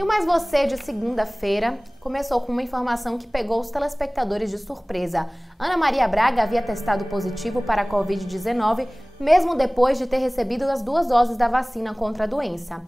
E o Mais Você de segunda-feira começou com uma informação que pegou os telespectadores de surpresa. Ana Maria Braga havia testado positivo para a Covid-19, mesmo depois de ter recebido as duas doses da vacina contra a doença.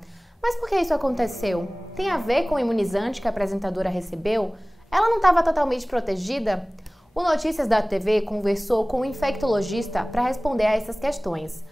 Mas por que isso aconteceu? Tem a ver com o imunizante que a apresentadora recebeu? Ela não estava totalmente protegida? O Notícias da TV conversou com um infectologista para responder a essas questões.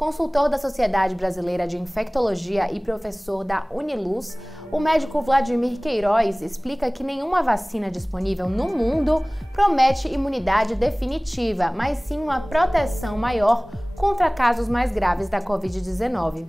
Consultor da Sociedade Brasileira de Infectologia e professor da Uniluz, o médico Vladimir Queiroz explica que nenhuma vacina disponível no mundo promete imunidade definitiva, mas sim uma proteção maior contra casos mais graves da Covid-19.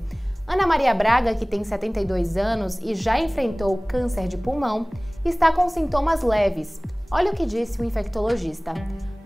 Ana Maria Braga, que tem 72 anos e já enfrentou câncer de pulmão, está com sintomas leves. Olha o que disse o infectologista.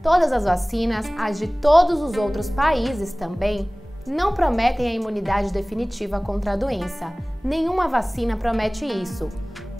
Todas as vacinas, as de todos os outros países também, não prometem a imunidade definitiva contra a doença. Nenhuma vacina promete isso.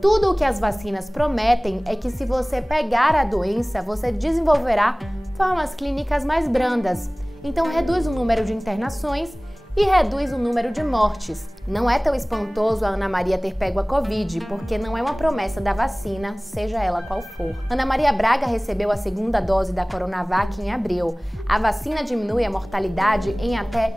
Tudo o que as vacinas prometem é que se você pegar a doença, você desenvolverá formas clínicas mais brandas. Então reduz o número de internações e reduz o número de mortes. Não é tão espantoso a Ana Maria ter pego a Covid, porque não é uma promessa da vacina, seja ela qual for. Ana Maria Braga recebeu a segunda dose da Coronavac em abril. A vacina diminui a mortalidade em até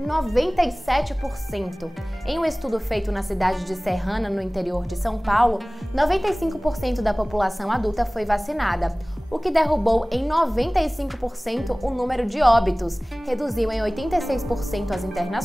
97%. Em um estudo feito na cidade de Serrana, no interior de São Paulo, 95% da população adulta foi vacinada, o que derrubou em 95% o número de óbitos, reduziu em 86% as internações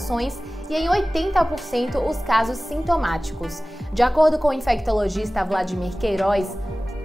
e em 80% os casos sintomáticos. De acordo com o infectologista Vladimir Queiroz,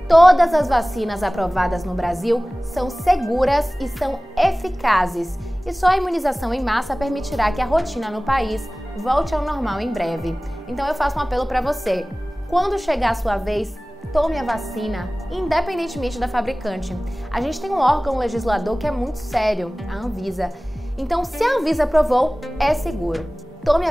todas as vacinas aprovadas no Brasil são seguras e são eficazes, e só a imunização em massa permitirá que a rotina no país volte ao normal em breve. Então eu faço um apelo para você. Quando chegar a sua vez, tome a vacina, independentemente da fabricante. A gente tem um órgão legislador que é muito sério, a Anvisa. Então, se a Anvisa aprovou, é seguro. Tome a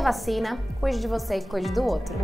vacina, cuide de você e cuide do outro.